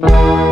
Bye.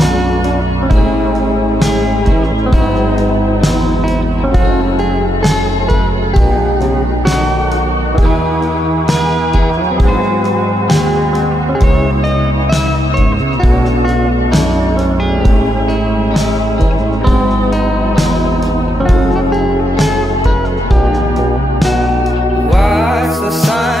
sign.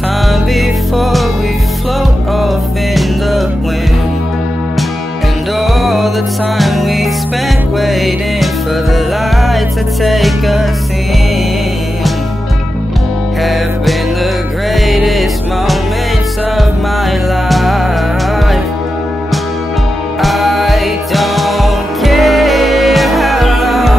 time before we float off in the wind. And all the time we spent waiting for the light to take us in.